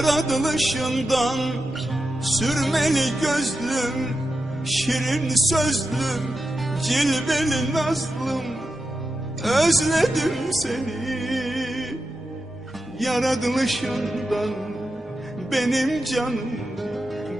Yaratılışından sürmeli gözlüm Şirin sözlüm cilveli nazlım. Özledim seni. Yaratılışından benim canım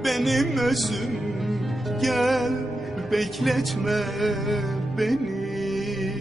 benim özüm. Gel bekletme beni.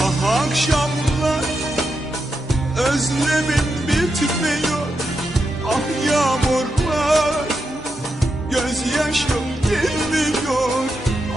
Ah akşamlar Özlemim bitmiyor. Ah yağmurlar Gözyaşım gelmiyor.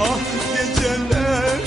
Ah geceler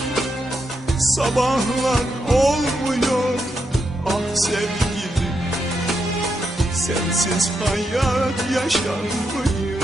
Sabahlar olmuyor. Ah sevgilim Sensiz hayat yaşanmıyor.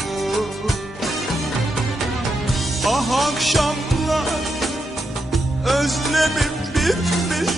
Ah akşamlar Özlemim bitmiyor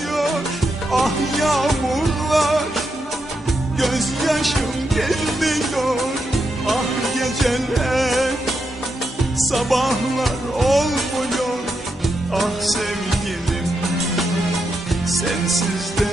Sensiz de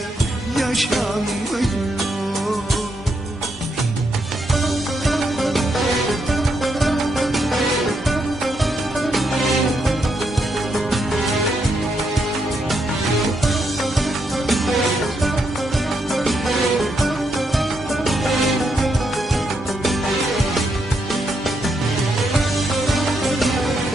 yaşanmıyor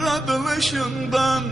Yaratılışından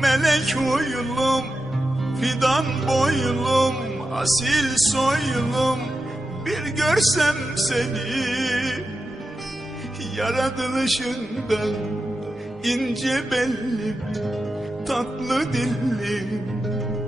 melek uylum Fidan boylum asil soylum. Bir görsem seni Yaratılışından ince belli Tatlı dilli.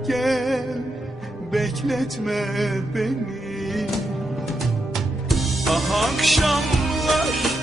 Gel bekletme beni. Ah akşamlar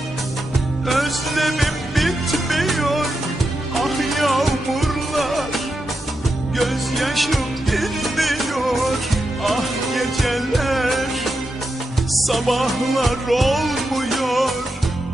sabahlar olmuyor.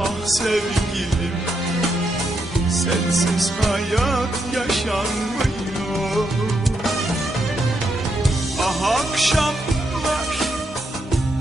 Ah sevgilim sensiz hayat yaşanmıyor. Ah akşamlar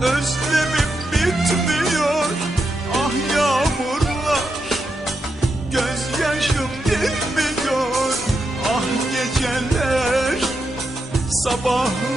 Özlemim bitmiyor. Ah yağmurlar Gözyaşım dinmiyor. Ah geceler Sabahlar